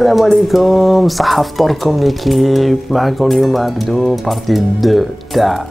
السلام عليكم. صحة فطوركم l'équipe. معكم اليوم عبدو partie deux تاع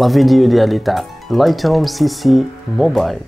la vidéo ديالي تاع Lightroom CC Mobile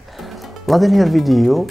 la dernière vidéo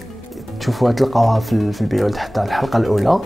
تشوفوها تلقاوها في, ال bio تحت الحلقة الأولى.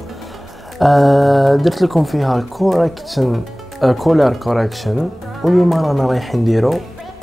آه درت لكم فيها correction آه color correction واليوم رانا رايحين نديرو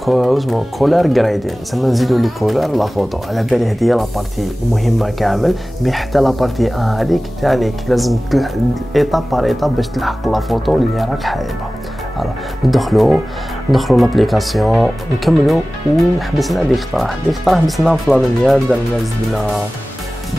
اسمه color grading زعما نزيدو les couleurs la photo. على بالي هذه هي la partie المهمة كامل. mais حتى la partie un هذيك تانيك لازم étape par étape باش تلحق la photo اللي راك حايبها. voilà ندخلو ندخلو l'application نكملو وين حبسنا ديك طرح. ديك طرح حبسنا في la lumière درنا زدنا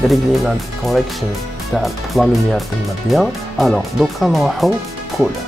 دريغلينا correction تاع la lumière تما bien. alors دوكا نروحو color.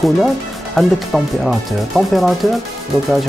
color عندك température température دوكا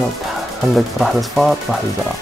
عندك تروح الاصفر تروح الازرق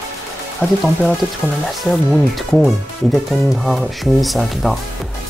هذه température تكون على حساب وين تكون. إذا كان نهار شميسه كدا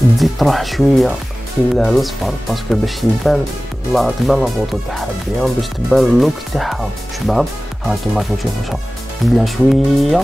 تزيد تروح شوية الاصفر parce que باش يبان لا تبان la photo تاعها bien باش تبان ال look تاعها. شباب ها كيما راكم تشوفوا شوف شوية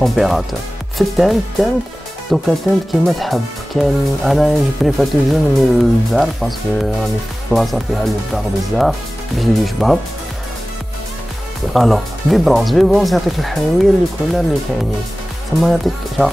température في ال teinte ال teinte دوكا teinte كيما تحب كان أنا je préfère toujours نميل لل vert parce que راني في بلاصه فيها ال vert بزاف باش يجي شباب alors vibrance vibrance يعطيك الحيويه ال les couleurs اللي كاينين ثم يعطيك شوف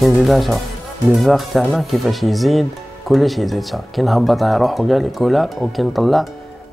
كي نزيدها شوف لو تاعنا كيفاش يزيد كلش يزيد شوف كي نهبط يروح وقال les couleurs وكي نطلع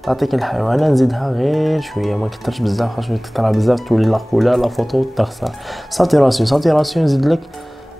تعطيك الحيوية أنا نزيدها غير شوية ما كثرش بزاف خاطر تكثرها بزاف تولي la couleur la photo تخسر saturation saturation نزيد لك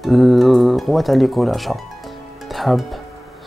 القوة تاع les couleurs شوف تحب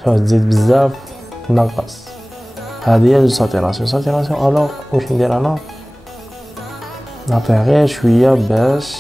شوف تزيد بزاف نقص هذه هي saturation saturation alors واش ندير أنا؟ نعطيها غير شوية باش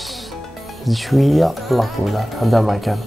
شوية la couleur هذا ما كان.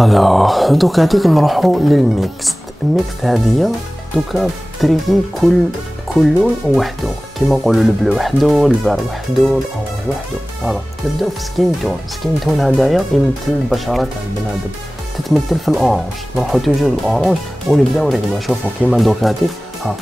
alors. دوكا هذيك نروحو لل mix ال mix هذه دوكا تريكي كل كل وحده كيما نقولوا ال bleu وحده ال vert وحده ال orange وحده voilà نبداو في skin tone skin tone هدايا يمثل البشره تاع البنادم. تتمثل في ال orange نروحو toujours ال orange ونبداو رقمه شوفوا كيما دوكاتي ها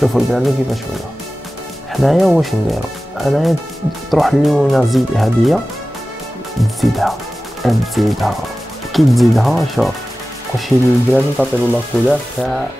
شوفوا البنادم كيفاش ولا. حنايا واش نديرو؟ انايا تروح ليونا زيد هدية. تزيدها. تزيدها. كي تزيدها شوف. واش البنادم تعطيلو la couleur تاع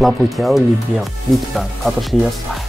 la peau تاعو اللي bien اللي تبان خاطرش هي الصح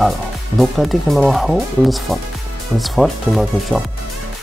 alors دوكا ديك نروحو للصفر الصفر كيما كتشوف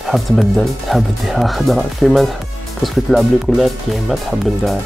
تحب تبدل تحب ديرها خضرا كيما تحب parce que تلعب les couleurs كيما تحب ندير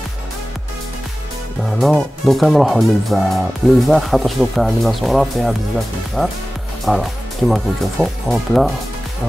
non دوكا نروحو لل vert لل vert خاطرش دوكا عندنا صورة فيها بزاف ال vert alors كيما كتشوفو hop là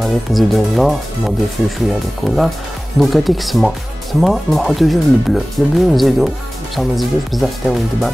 غادي نزيدو هنا موديفيو شوية لي كولار دوكا ديك سما سما نروحو toujours لل bleu ال bleu نزيدو بصح ما نزيدوش بزاف حتى وين تبان.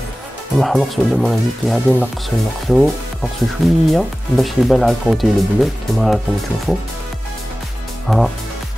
نروحو نقصو لما نزيد هادي نقصو نقصو نقصو شوية باش يبان على ال côté ال bleu كيما راكم تشوفو. ها.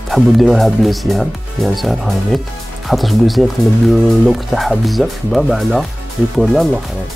تحبوا ديروها bleu cyan. bien sûr هاي ليك خاطرش bleu تمد ال look تاعها بزاف شباب على les couleurs الأخرين.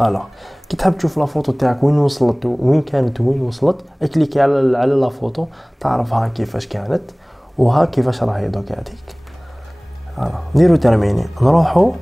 alors كي تحب تشوف la photo تاعك وين وصلت وين كانت وين وصلت cliquer على على la photo تعرف ها كيفاش كانت. وها كيفاش راهي دوك هذيك نديرو terminer نروحو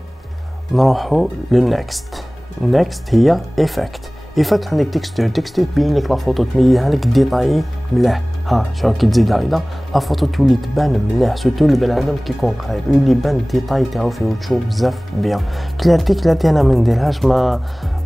نروحو لل next next هي effect effect عندك texture texture تبين لك la photo تميزها لك détail مليح. ها شوف كي تزيد هكذا la photo تولي تبان مليح. surtout البنادم كي يكون قريب يولي يبان ال détail تاعو فيه وتشوف بزاف bien clarté clarté أنا ما نديرهاش. ما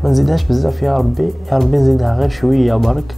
ما نزيدهاش بزاف. يا ربي يا ربي نزيدها غير شوية برك.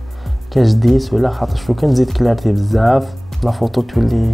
كاش dix ولا خاطر. شو كان نزيد clarté بزاف. la photo تولي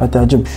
ما تعجبش.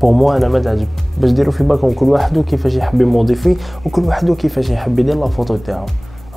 pour moi أنا ما تعجب. باش ديروا في بالكم كل واحد كيفاش يحب ي modifier وكل واحد كيفاش يحب يدير la photo تاعو.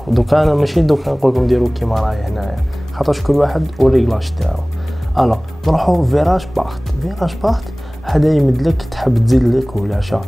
دوكا أنا ماشي دوكا نقول لكم ديروا كيما راهي هنايا. خاطرش كل واحد وال réglage تاعو. alors نروحو virage partiel virage partiel هذا يمدلك تحب تزيد les couleurs شوف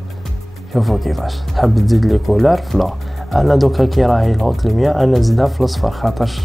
شوفوا كيفاش. تحب تزيد les couleurs voilà. أنا دوكا كي راهي ال haute lumière أنا نزيدها في الأصفر. خاطرش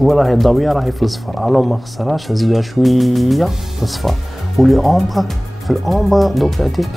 وراهي الضوية راهي في الاصفر alors ما خسرهاش نزيدها شوية في الاصفر و les ombres في ال ombre دوكا هذيك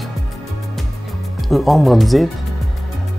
ال ombre تزيد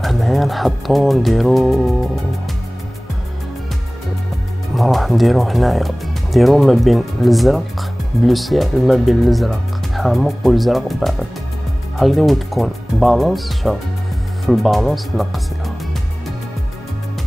هنايا نحطو نديرو نروح نديرو هنايا نديرو ما بين الازرق bleu cyan ما بين الازرق غامق والازرق بارد هكذا وتكون balance شوف في ال balance نقص لها.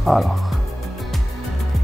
voilà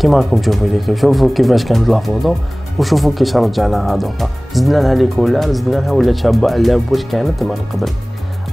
كيما راكم تشوفوا ليك شوفوا كيفاش كانت la photo وشوفوا كيش رجعناها دوكا زدنا لها les couleurs زدنا لها ولات شابه على واش كانت من قبل.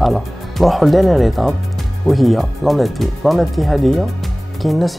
alors نروحو ل dernière étape وهي la netteté. la netteté هادية كاين ناس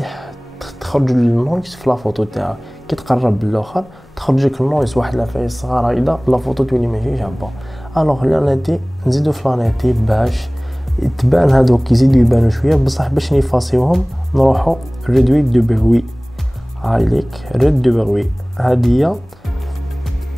تخرج ال noise في la photo تاعها. كي تقرب بالاخر تخرجك ال noise واحد لافايس صغار هكذا la photo تولي ماشي شابة. alors la netteté نزيدو في la netteté باش تبان هادوك يزيدو يبانو شوية. بصح باش نفاسيوهم نروحو réduit de bruit هاي ليك réduit de bruit. هادية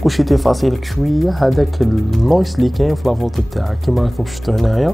كلشي تيفاصيلك شوية. هذاك ال noise اللي كاين في la photo تاعك. كيما راكم شفتو هنايا.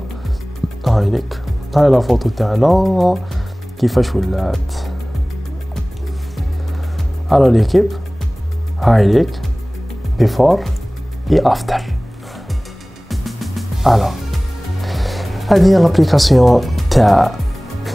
هاي ليك هاي la photo تاعنا. كيفاش ولات. alors l'équipe هاي ليك before et after alors هذه هي l'application تاع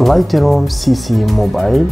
Lightroom CC Mobile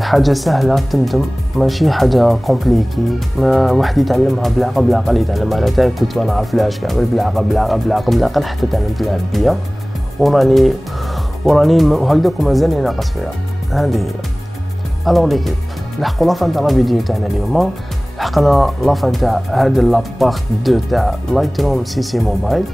حاجة سهلة تندم ماشي حاجة compliquée ما واحد يتعلمها بالعقل بالعقل يتعلمها. أنا تا كنت ما نعرفلهاش كامل بالعقل بالعقل بالعقل بالعقل حتى تعلمت لها bien وراني وراني وهكذاك مازال ناقص فيها. هذه هي. alors l'équipe لحقوا la fin تاع الفيديو تاعنا اليوم. لحقنا la fin تاع هاد la partie deux تاع Lightroom CC Mobile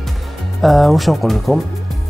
آه واش نقول لكم؟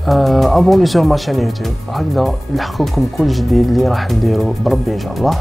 abonnez sur ma chaîne YouTube. هكذا يلحقوكم كل جديد اللي راح نديرو بربي إن شاء الله.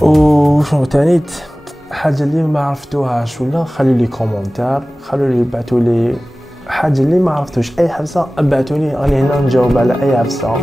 وشنو تانيت حاجة اللي ما عرفتوهاش ولا خلوا لي commentaire خلوا لي بعثوا لي حاجة اللي ما عرفتوش. أي حبسه ابعثوا لي راني هنا نجاوب على أي حبسه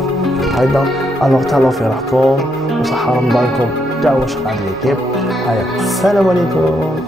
هيدا alors تهلاو في روحكم وصحة رمضانكم. تاع واش قاعد l'équipe هيا السلام عليكم.